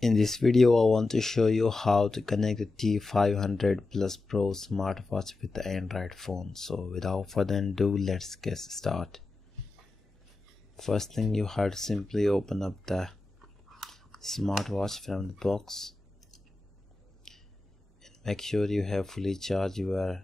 In this video I want to show you how to connect the T500 Plus Pro smartwatch with the Android phone. So without further ado let's get started. First thing you have to simply open up the smartwatch from the box and make sure you have fully charged your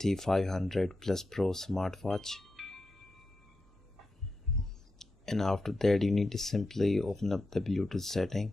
T500 Plus Pro smartwatch and after that you need to simply open up the Bluetooth setting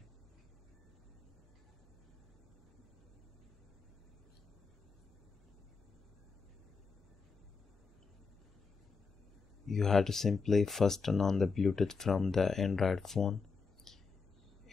you have to simply first turn on the bluetooth from the android phone.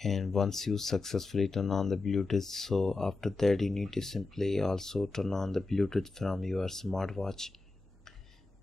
And once you successfully turn on the bluetooth so after that you need to simply also turn on the bluetooth from your smartwatch.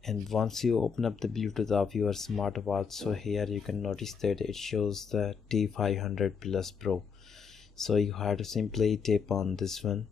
And once you open up the bluetooth of your smartwatch so here you can notice that it shows the t500 plus pro. So you have to simply tap on this one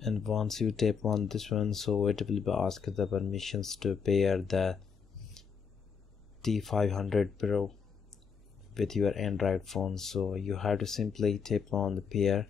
and once you tap on this one so it will be asked the permissions to pair the T500 Pro with your Android phone. So you have to simply tap on the pair.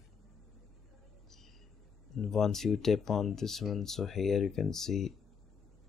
And once you tap on this one so here you can see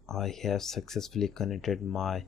I have successfully connected my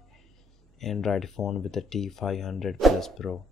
Android phone with the T500 Plus Pro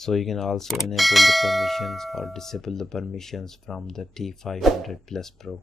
so you can also enable the permissions or disable the permissions from the T500 Plus Pro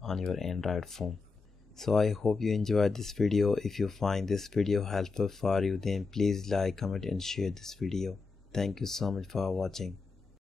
on your Android phone. So I hope you enjoyed this video. If you find this video helpful for you then please like, comment and share this video. Thank you so much for watching.